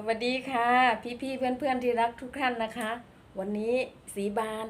สวัสดีค่ะ พี่พี่เพื่อนเพื่อนที่รักทุกท่านนะคะ วันนี้สีบาน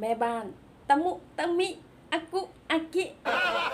แม่บ้านตะมุตะมิอากุอากิ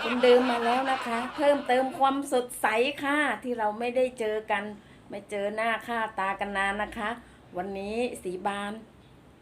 คนเดิมมาแล้วนะคะ เพิ่มเติมความสดใสค่ะ ที่เราไม่ได้เจอกัน ไม่เจอหน้าค่าตากันนานนะคะ วันนี้สีบาน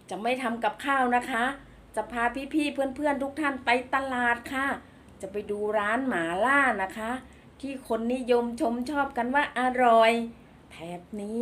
จะไม่ทำกับข้าวนะคะ จะพาพี่พี่ๆเพื่อนทุกท่านไปตลาดค่ะ จะไปดูร้านหมาล่านะคะ ที่คนนิยมชมชอบกันว่าอร่อย แถบนี้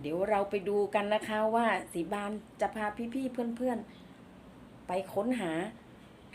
เดี๋ยวเราไปดูกันนะคะว่าสีบานจะพาพี่ๆเพื่อนๆ ไปค้นหา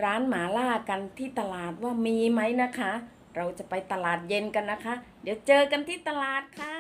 ร้านหมาล่ากันที่ตลาดว่ามีไหมนะคะ เราจะไปตลาดเย็นกันนะคะ เดี๋ยวเจอกันที่ตลาดค่ะ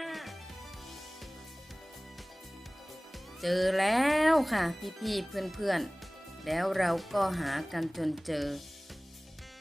เจอแล้วค่ะพี่ๆเพื่อนๆ แล้วเราก็หากันจนเจอ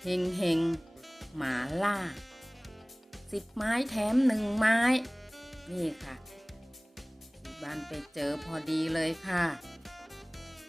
เฮงเฮงหมาล่าสิบไม้แถมหนึ่งไม้ นี่ค่ะบ้านไปเจอพอดีเลยค่ะ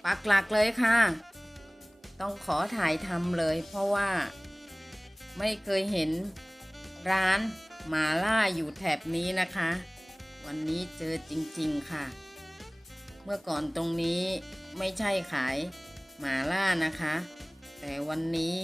ปักหลักเลยค่ะ ต้องขอถ่ายทำเลย เพราะว่า ไม่เคยเห็นร้านหมาล่าอยู่แถบนี้นะคะ วันนี้เจอจริงๆค่ะ เมื่อก่อนตรงนี้ไม่ใช่ขายหมาล่านะคะ แต่วันนี้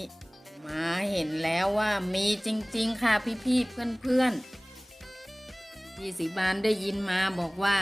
มาเห็นแล้วว่ามีจริงๆค่ะพี่ๆเพื่อนๆ พี่สีบานได้ยินมาบอกว่า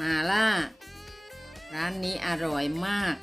มาล่า ร้านนี้อร่อยมาก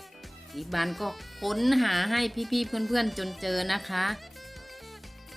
สีบานก็ค้นหาให้พี่ๆเพื่อนๆจนเจอนะคะ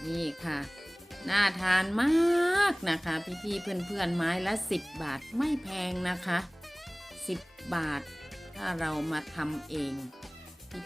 นี่ค่ะ น่าทานมากนะคะ พี่ๆเพื่อนๆไม้ละ 10 บาทไม่แพงนะคะ 10 บาท ถ้าเรามาทำเอง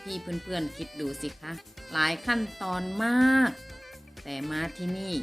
พี่ๆเพื่อนๆคิดดูสิคะหลายขั้นตอนมาก แต่มาที่นี่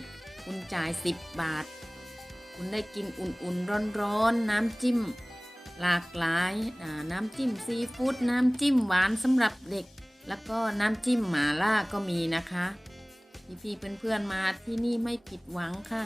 คุณจ่าย 10 บาท คุณได้กินอุ่นๆร้อนๆน้ำจิ้ม หลากหลายน้ำจิ้มซีฟู้ดน้ำจิ้มหวานสำหรับเด็ก แล้วก็น้ำจิ้มหมาล่าก็มีนะคะพี่ๆเพื่อนๆมาที่นี่ไม่ผิดหวังค่ะ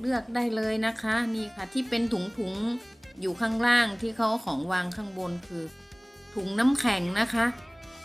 เลือกได้เลยนะคะนี่ค่ะที่เป็นถุงๆอยู่ข้างล่างที่เขาของวางข้างบนคือ ถุงน้ำแข็งนะคะ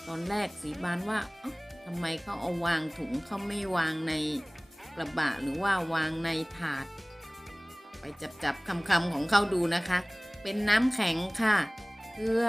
ตอนแรกสีบานว่าเอ้าทำไมเขาเอาวางถุงเขาไม่วางในกระบะหรือว่าวางในถาด ไปจับจับๆคำของเขาดูนะคะ เป็นน้ำแข็งค่ะ เพื่อ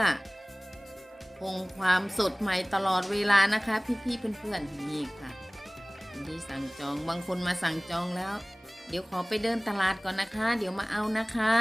คงความสดใหม่ตลอดเวลานะคะ พี่ๆเพื่อนๆนี่ค่ะที่สั่งจองบางคนมาสั่งจองแล้ว เดี๋ยวขอไปเดินตลาดก่อนนะคะ เดี๋ยวมาเอานะคะ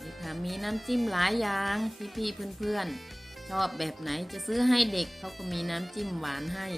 นี่ค่ะมีน้ำจิ้มหลายอย่างพี่ๆเพื่อนๆ ชอบแบบไหนจะซื้อให้เด็กเขาก็มีน้ำจิ้มหวานให้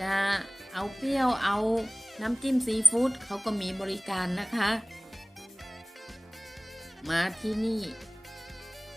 จะเอาเปรี้ยวเอาน้ำจิ้มซีฟู้ดเขาก็มีบริการนะคะ มาที่นี่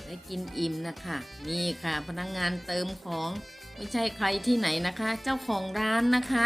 ได้กินอิ่มนะคะ นี่ค่ะ พนักงงานเติมของไม่ใช่ใครที่ไหนนะคะ เจ้าของร้านนะคะ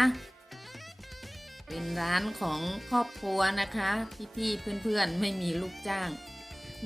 เป็นร้านของครอบครัวนะคะ พี่ๆเพื่อนๆไม่มีลูกจ้าง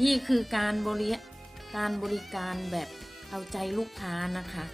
นี่คือการบริการบริการแบบเอาใจลูกค้านะคะ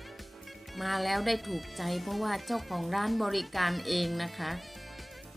มาแล้วได้ถูกใจเพราะว่าเจ้าของร้านบริการเองนะคะ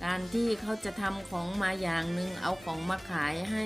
การที่เขาจะทำของมาอย่างหนึ่งเอาของมาขายให้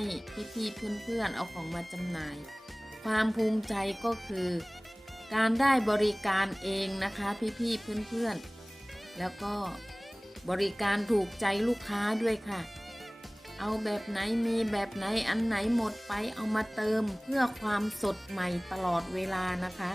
พี่ๆเพื่อนๆเอาของมาจำหน่าย ความภูมิใจก็คือ การได้บริการเองนะคะพี่ๆเพื่อนๆ แล้วก็บริการถูกใจลูกค้าด้วยค่ะ เอาแบบไหนมีแบบไหนอันไหนหมดไปเอามาเติมเพื่อความสดใหม่ตลอดเวลานะคะ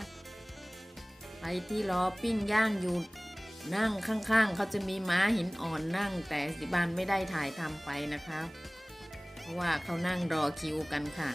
ไปที่รอปิ้งย่างอยู่ นั่งข้างๆเขาจะมีม้าหินอ่อนนั่ง แต่สิบานไม่ได้ถ่ายทำไปนะคะเพราะว่าเขานั่งรอคิวกันค่ะ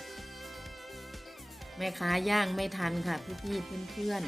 แม่ค้าย่างไม่ทันค่ะพี่ๆเพื่อน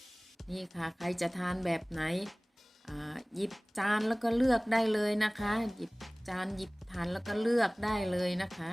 ๆนี่ค่ะใครจะทานแบบไหนหยิบจานแล้วก็เลือกได้เลยนะคะ หยิบจานหยิบทานแล้วก็เลือกได้เลยนะคะ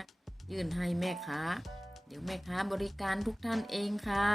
ยื่นให้แม่ค้า เดี๋ยวแม่ค้าบริการทุกท่านเองค่ะ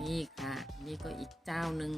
นี่ค่ะ นี่ก็อีกเจ้าหนึ่ง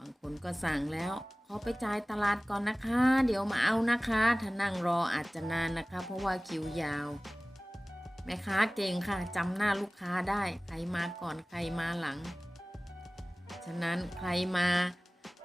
บางคนก็สั่งแล้วขอไปจ่ายตลาดก่อนนะคะ เดี๋ยวมาเอานะคะ ถ้านั่งรออาจจะนานนะคะ เพราะว่าคิวยาว แม่ค้าเก่งค่ะจำหน้าลูกค้าได้ ใครมาก่อนใครมาหลัง ฉะนั้นใครมา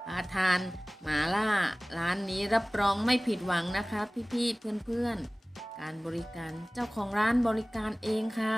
อาทานหมาล่าร้านนี้รับรองไม่ผิดหวังนะคะ พี่ๆเพื่อนๆ การบริการเจ้าของร้านบริการเองค่ะ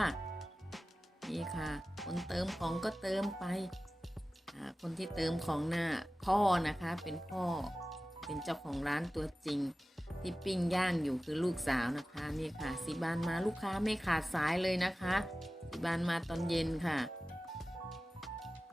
นี่ค่ะ คนเติมของก็เติมไป คนที่เติมของหน้าพ่อนะคะ เป็นพ่อเป็นเจ้าของร้านตัวจริง ที่ปิ้งย่างอยู่คือลูกสาวนะคะ นี่ค่ะสีบานมาลูกค้าไม่ขาดสายเลยนะคะสีบานมาตอนเย็นค่ะ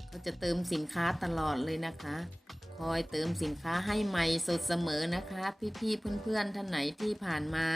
เขาจะเติมสินค้าตลอดเลยนะคะ คอยเติมสินค้าให้ใหม่สดเสมอนะคะ พี่ๆเพื่อนๆท่านไหนที่ผ่านมา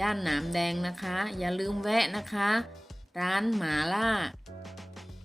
ย่านหนามแดงนะคะ อย่าลืมแวะนะคะ ร้านหมาล่า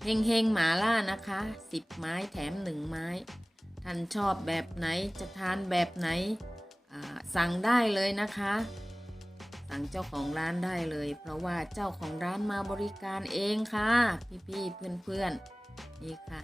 เฮงเฮงหมาล่านะคะ10ไม้แถม1ไม้ ท่านชอบแบบไหนจะทานแบบไหน สั่งได้เลยนะคะ สั่งเจ้าของร้านได้เลย เพราะว่าเจ้าของร้านมาบริการเองค่ะ พี่ๆเพื่อนๆนี่ค่ะ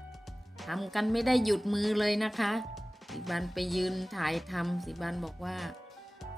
ทำกันไม่ได้หยุดมือเลยนะคะ สิบันไปยืนถ่ายทำสิบันบอกว่า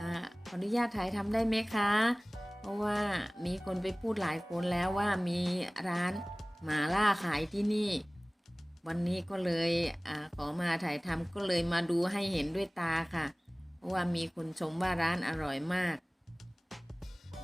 อขออนุญาตถ่ายทำได้ไหมคะ เพราะว่ามีคนไปพูดหลายคนแล้วว่ามีร้าน หมาล่าขายที่นี่ วันนี้ก็เลยอขอมาถ่ายทำก็เลยมาดูให้เห็นด้วยตาค่ะ เพราะว่ามีคนชมว่าร้านอร่อยมาก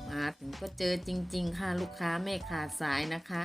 มาถึงก็เจอจริง ๆ ค่ะลูกค้าไม่ขาดสายนะคะ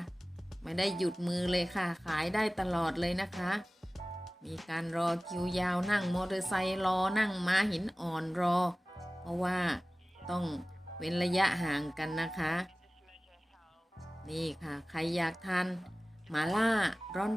ไม่ได้หยุดมือเลยค่ะ ขายได้ตลอดเลยนะคะ มีการรอคิวยาวนั่งมอเตอร์ไซค์รอนั่งม้าหินอ่อนรอ เพราะว่าต้องเว้นระยะห่างกันนะคะ นี่ค่ะใครอยากทานหมาล่า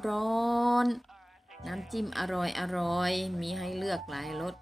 ร้อนๆ น้ำจิ้มอร่อยอร่อยๆมีให้เลือกหลายรส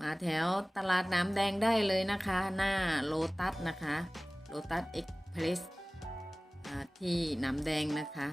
มาแถวตลาดน้ำแดงได้เลยนะคะ หน้าโลตัสนะคะโลตัสเอ็กเพรสที่น้ำแดงนะคะ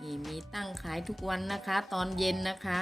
นี่มีตั้งขายทุกวันนะคะ ตอนเย็นนะคะ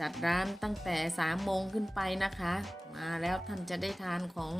จัดร้านตั้งแต่3โมงขึ้นไปนะคะ มาแล้วท่านจะได้ทานของ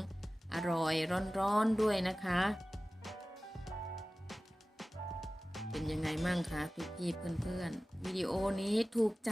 อร่อยร้อนๆด้วยนะคะ เป็นยังไงมั่งคะพี่ๆเพื่อนๆวิดีโอนี้ถูกใจ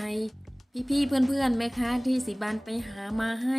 พี่ๆเพื่อนๆไหมคะที่สีบานไปหามาให้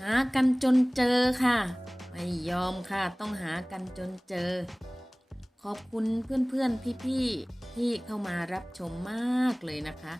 หากันจนเจอค่ะ ไม่ยอมค่ะต้องหากันจนเจอ ขอบคุณเพื่อนๆพี่ๆที่เข้ามารับชมมากเลยนะคะ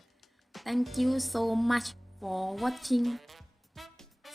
Thank you so much for watching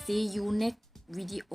see you next video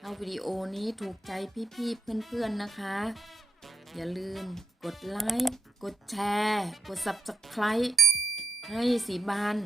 ถ้าวิดีโอนี้ถูกใจพี่ๆเพื่อนๆนะคะ อย่าลืม กดไลค์ กดแชร์ กด Subscribe ให้สีบาน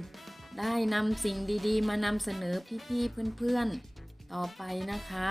ได้นำสิ่งดีๆ มานำเสนอพี่ๆเพื่อนๆ ต่อไปนะคะ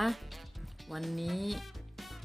วันนี้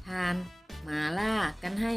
ทานหมาล่ากันให้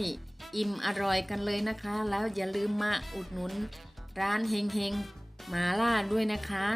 อิ่มอร่อยกันเลยนะคะ แล้วอย่าลืมมาอุดหนุน ร้านเฮงเฮงหมาล่าด้วยนะคะ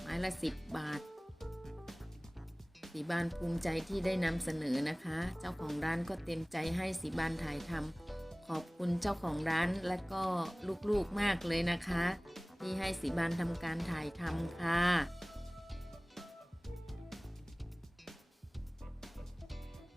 ไม้ละสิบบาท สีบานภูมิใจที่ได้นำเสนอนะคะ เจ้าของร้านก็เต็มใจให้สีบานถ่ายทำ ขอบคุณเจ้าของร้านและก็ลูกๆมากเลยนะคะ ที่ให้สีบานทำการถ่ายทำค่ะ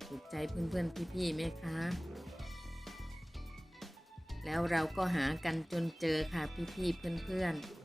ถูกใจเพื่อนๆพี่ๆไหมคะ แล้วเราก็หากันจนเจอค่ะพี่ๆเพื่อนๆ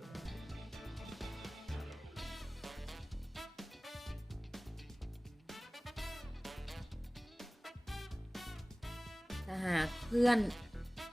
เพื่อน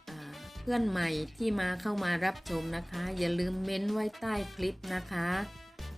อเพื่อนใหม่ที่มาเข้ามารับชมนะคะ อย่าลืมเม้นไว้ใต้คลิปนะคะ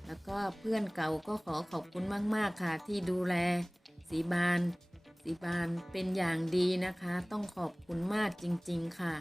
แล้วก็เพื่อนเก่าก็ขอขอบคุณมาก ๆ ค่ะ ที่ดูแลสีบานสีบานเป็นอย่างดีนะคะ ต้องขอบคุณมากจริง ๆ ค่ะ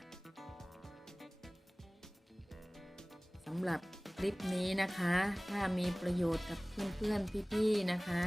สำหรับคลิปนี้นะคะ ถ้ามีประโยชน์กับเพื่อนๆพี่ๆนะคะ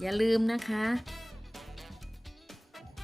อย่าลืมนะคะ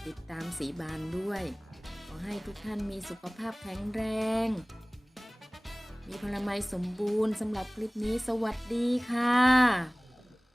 ติดตามสีบานด้วย ขอให้ทุกท่านมีสุขภาพแข็งแรง มีพลไม้สมบูรณ์สำหรับคลิปนี้สวัสดีค่ะ